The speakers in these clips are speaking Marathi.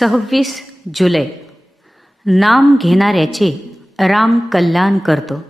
सव्वीस जुलै. नाम घेणाऱ्याचे राम कल्याण करतो.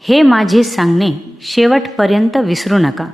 हे माझे सांगणे शेवटपर्यंत विसरू नका.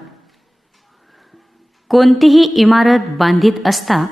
कोणतीही इमारत बांधित असता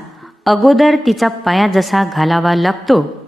अगोदर तिचा पाया जसा घालावा लागतो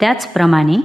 त्याचप्रमाणे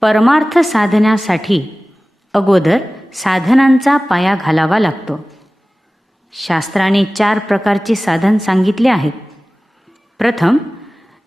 परमार्थ साधण्यासाठी अगोदर साधनांचा पाया घालावा लागतो. शास्त्राने चार प्रकारचे साधन सांगितले आहेत. प्रथम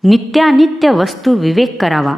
नित्यानित्य वस्तू विवेक करावा.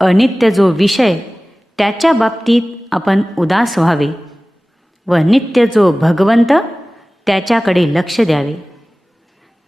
अनित्य जो विषय त्याच्या बाबतीत आपण उदास व्हावे. व नित्य जो भगवंत त्याच्याकडे लक्ष द्यावे.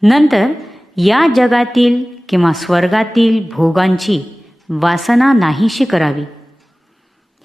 नंतर या जगातील किंवा स्वर्गातील भोगांची वासना नाहीशी करावी.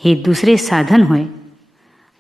हे दुसरे साधन होय.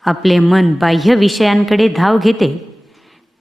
आपले मन बाह्य विषयांकडे धाव घेते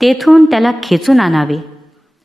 तेथून त्याला खेचून आणावे.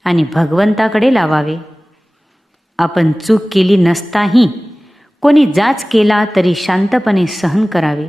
आणि भगवंताकडे लावावे. आपण चूक केली नसताही कोणी जाच केला तरी शांतपणे सहन करावे.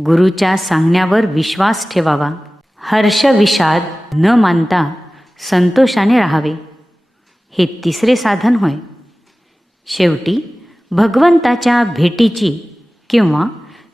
गुरुच्या सांगण्यावर विश्वास ठेवावा. हर्ष विषाद न मानता संतोषाने राहावे. हे तिसरे साधन होय. शेवटी भगवंताच्या भेटीची किंवा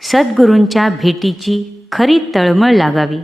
सद्गुरूंच्या भेटीची खरी तळमळ लागावी.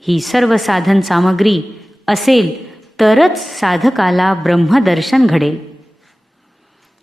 ही सर्व साधन सामग्री असेल तरच साधकाला ब्रह्मदर्शन घडेल.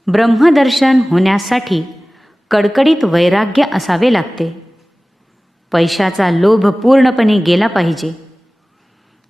ब्रह्मदर्शन होण्यासाठी कडकडीत वैराग्य असावे लागते. पैशाचा लोभ पूर्णपणे गेला पाहिजे.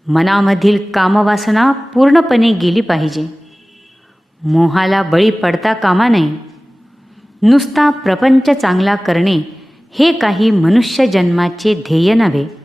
मनामधील कामवासना पूर्णपणे गेली पाहिजे. मोहाला बळी पडता कामा नये. नुसता प्रपंच चांगला करणे हे काही मनुष्य जन्माचे ध्येय नव्हे.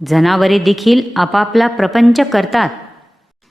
जनावरे देखील आपापला प्रपंच करतात.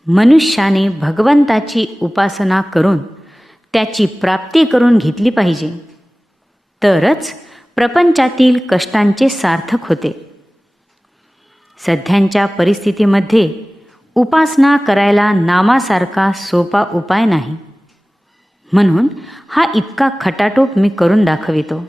मनुष्याने भगवंताची उपासना करून त्याची प्राप्ती करून घेतली पाहिजे. तरच प्रपंचातील कष्टांचे सार्थक होते. सध्यांच्या परिस्थितीमध्ये उपासना करायला नामासारखा सोपा उपाय नाही. म्हणून हा इतका खटाटोप मी करून दाखवितो.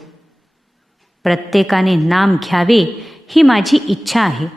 प्रत्येकाने नाम घ्यावे ही माझी इच्छा आहे.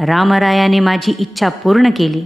रामरायाने माझी इच्छा पूर्ण केली.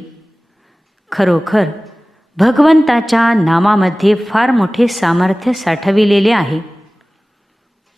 खरोखर भगवंताच्या नामामध्ये फार मोठे सामर्थ्य साठविलेले आहे.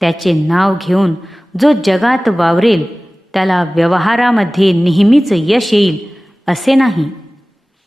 त्याचे नाव घेऊन जो जगात वावरेल त्याला व्यवहारामध्ये नेहमीच यश येईल असे नाही.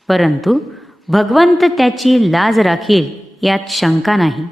परंतु भगवंत त्याची लाज राखेल यात शंका नाही.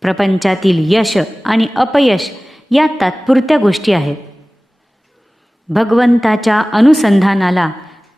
प्रपंचातील यश आणि अपयश या तात्पुरत्या गोष्टी आहेत. भगवंताच्या अनुसंधानाला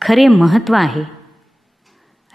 खरे महत्त्व आहे.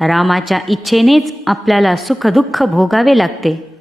रामाच्या इच्छेनेच आपल्याला सुखदुःख भोगावे लागते.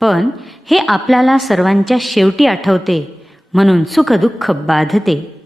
पण हे आपल्याला सर्वांच्या शेवटी आठवते म्हणून सुखदुःख बाधते.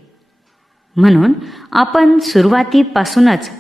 म्हणून आपण सुरुवातीपासूनच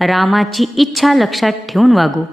रामाची इच्छा लक्षात ठेवून वागू.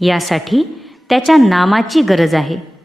यासाठी त्याच्या नामाची गरज आहे.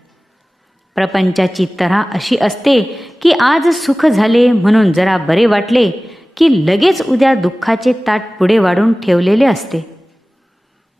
प्रपंचाची तऱ्हा अशी असते की आज सुख झाले म्हणून जरा बरे वाटले की लगेच उद्या दुःखाचे ताट पुढे वाढून ठेवलेले असते.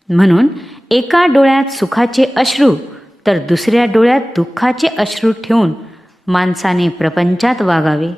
म्हणून एका डोळ्यात सुखाचे अश्रू तर दुसऱ्या डोळ्यात दुःखाचे अश्रू ठेवून माणसाने प्रपंचात वागावे.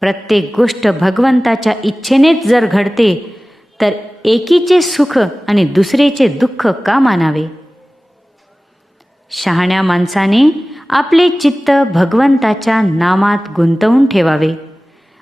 प्रत्येक गोष्ट भगवंताच्या इच्छेनेच जर घडते तर एकीचे सुख आणि दुसरेचे दुःख का मानावे? शहाण्या माणसाने आपले चित्त भगवंताच्या नामात गुंतवून ठेवावे.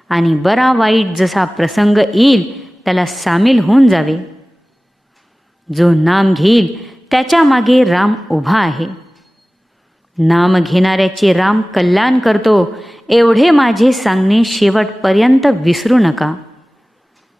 आणि बरा वाईट जसा प्रसंग येईल त्याला सामील होऊन जावे. जो नाम घेईल त्याच्यामागे राम उभा आहे. नाम घेणाऱ्याचे राम कल्याण करतो एवढे माझे सांगणे शेवटपर्यंत विसरू नका.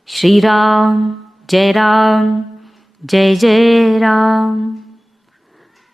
श्रीराम जय राम जय जय राम.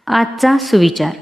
आजचा सुविचार.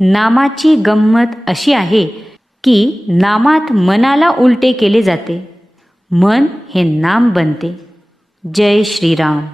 नामाची गंमत अशी आहे की नामात मनाला उलटे केले जाते. मन हे नाम बनते. जय श्रीराम.